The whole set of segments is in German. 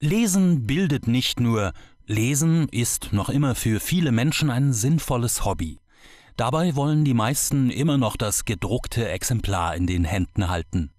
Lesen bildet nicht nur, Lesen ist noch immer für viele Menschen ein sinnvolles Hobby. Dabei wollen die meisten immer noch das gedruckte Exemplar in den Händen halten.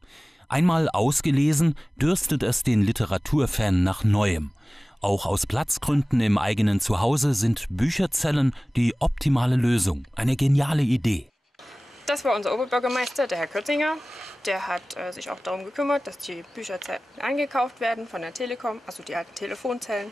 Einmal ausgelesen, dürstet es den Literaturfan nach Neuem. Auch aus Platzgründen im eigenen Zuhause sind Bücherzellen die optimale Lösung. Eine geniale Idee. Das war unser Oberbürgermeister, der Herr Kötzinger. Der hat äh, sich auch darum gekümmert, dass die Bücherzellen eingekauft werden von der Telekom, also die alten Telefonzellen.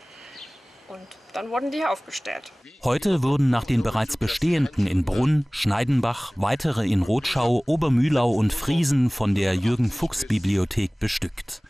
Und dann wurden die aufgestellt. Heute wurden nach den bereits bestehenden in Brunn, Schneidenbach, weitere in Rotschau, Obermühlau und Friesen von der Jürgen-Fuchs-Bibliothek bestückt.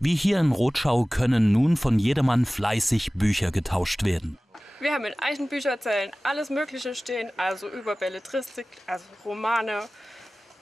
Wie hier in Rotschau können nun von jedermann fleißig Bücher getauscht werden. Wir haben in Eichenbücherzellen alles Mögliche stehen, also über Belletristik, also Romane,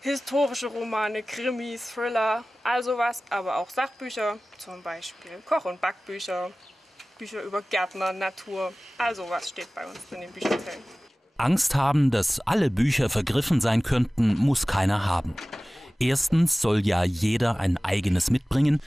historische Romane, Krimis, Thriller, also was, aber auch Sachbücher, zum Beispiel Koch- und Backbücher, Bücher über Gärtner, Natur, also was steht bei uns in den Bücherzellen. Angst haben, dass alle Bücher vergriffen sein könnten, muss keiner haben. Erstens soll ja jeder ein eigenes mitbringen.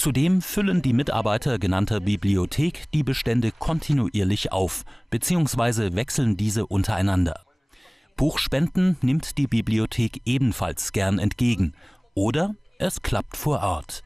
Zudem füllen die Mitarbeiter genannter Bibliothek die Bestände kontinuierlich auf bzw. wechseln diese untereinander. Buchspenden nimmt die Bibliothek ebenfalls gern entgegen oder es klappt vor Ort.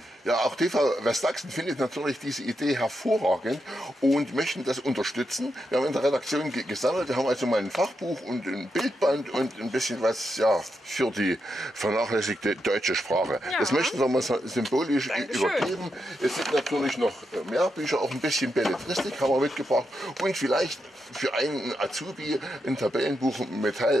Ja, auch TV Westsachsen findet natürlich diese Idee hervorragend und möchten das unterstützen. Wir haben in der Redaktion gesammelt, wir haben also mal ein Fachbuch und ein Bildband und ein bisschen was ja, für die vernachlässigte deutsche Sprache. Ja. Das möchten wir mal symbolisch Dankeschön. übergeben. Es sind natürlich noch äh, mehr Bücher, auch ein bisschen Belletristik haben wir mitgebracht und vielleicht für einen Azubi ein Tabellenbuch Metall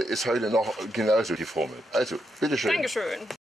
ist heute noch genauso die Formel. Also, bitteschön. Dankeschön.